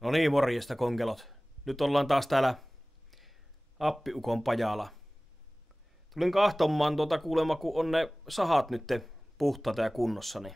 No niin, morjesta konkelot. Nyt ollaan taas täällä Appiukon pajalla. Tulin kahtomaan tuota kuulemma, kun on ne sahat nyt puhtaita ja kunnossa, niin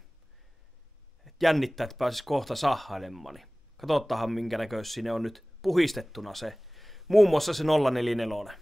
et jännittää, että pääsis kohta sahailemaan. Niin katsottahan, minkä näköisiä ne on nyt puhistettuna se. Muun muassa se 044.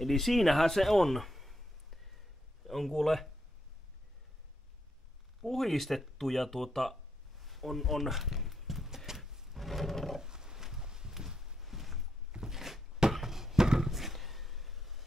Eli siinähän se on. On kuule puhistettu ja tuota on, on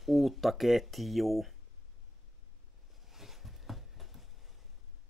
uutta ketjua.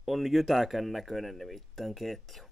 On jytäkän näköinen nimittäin ketju.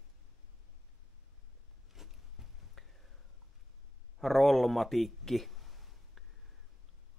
Rollmatikki.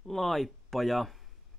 Laippa ja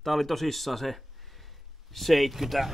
tää oli tosissaan se 70,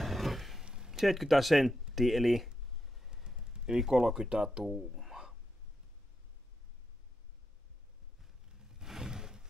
70 senttiä eli, eli 30 tuumaa.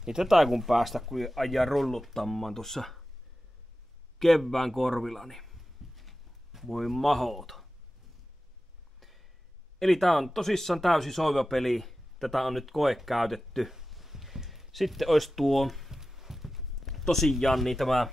Niin tätä kun päästä, kun ajaa rulluttamaan tuossa kevään korvilla, niin voi mahota. Eli tää on tosissaan täysi soiva peli. Tätä on nyt koe käytetty. Sitten olisi tuo tosiaan niin tämä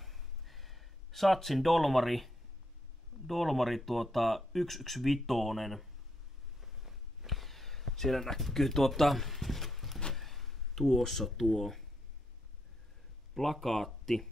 Satsin Dolmari, Dolmari tuota 115. Siellä näkyy tuota, tuossa tuo plakaatti.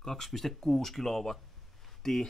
2,6 kilowattia.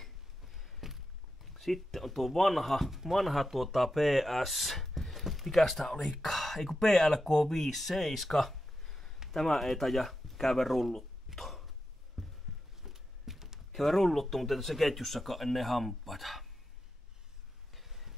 Sitten on tuo vanha, vanha tuota PS, mikä sitä oli, ei kun PLK 57. Tämä ei taja käydä rulluttu. Käydä rulluttu, mutta tässä ketjussakaan ennen hampaita.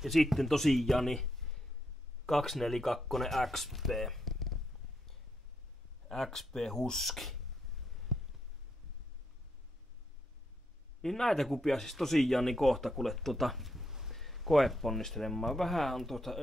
Ja sitten tosiaan niin 242 XP. XP Huski. Niin näitä kupia siis tosiaan niin kohta kuule tuota koeponnistelemaan. Vähän on tuota,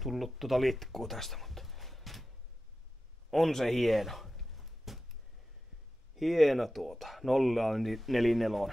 tullut tuota litkua tästä, mutta on se hieno. Hieno tuota. 044.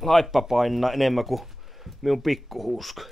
Laippa painaa enemmän kuin minun pikkuhuska.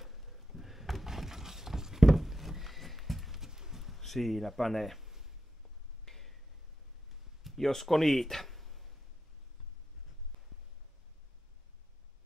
Siinäpä ne. Josko niitä.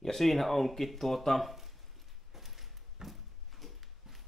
Ja siinä onkin tuota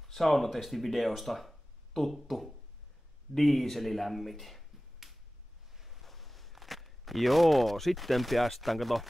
saunatestivideosta tuttu diiselilämmit. Joo, sitten päästään kato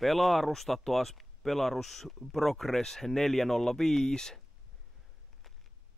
Pelarusta tuos Pelarus Progress 405.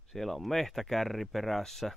Siellä on mehtäkärri perässä.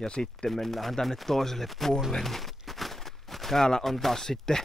Ja sitten mennään tänne toiselle puolelle. Niin täällä on taas sitten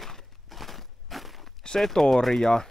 Setori ja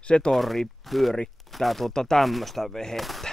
Setori pyörittää tuota tämmöstä vehettä.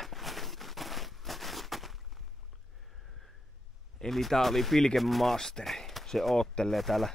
Eli tää oli Pilken Master. Se oottelee täällä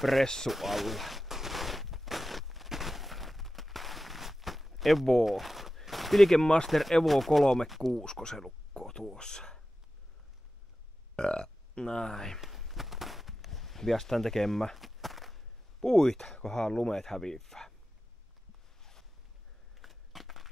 pressu alla. Evo. Pilken Master Evo 36, kun se lukkoo tuossa. Näin. Viastaan tekemään puita, kunhan lumet häviää.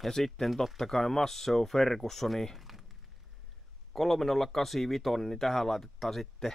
Ja sitten totta kai Masseo Fergusoni 3085, niin tähän laitetaan sitten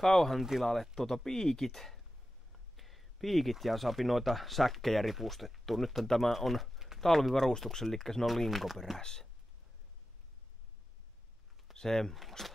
kauhan tilalle tuota piikit. Piikit ja saapi noita säkkejä ripustettu. Nyt tämä on talvivarustuksen, eli se on linko perässä. Semmosta.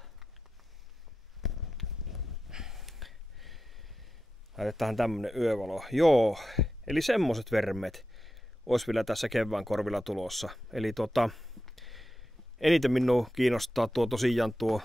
Laitetaan tämmönen yövalo. Joo, eli semmoset vermet olisi vielä tässä kevään korvilla tulossa. Eli tota, eniten minua kiinnostaa tuo tosiaan tuo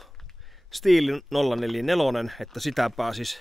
Steel 044, että sitä pääsis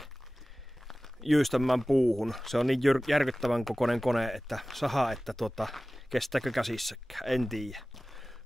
jyystämään puuhun. Se on niin järkyttävän kokoinen kone, että saha, että tuota, kestääkö käsissäkään, en tiedä.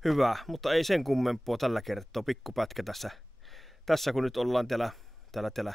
Hyvä, mutta ei sen kummempua tällä kertaa, pikkupätkä tässä. Tässä kun nyt ollaan täällä, täällä, täällä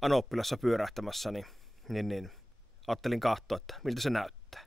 Anoppilassa pyörähtämässä, niin, niin, niin ajattelin katsoa, että miltä se näyttää.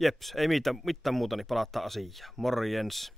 Jeps, ei mitään, mitään muuta, niin palataan asiaan. Morjens.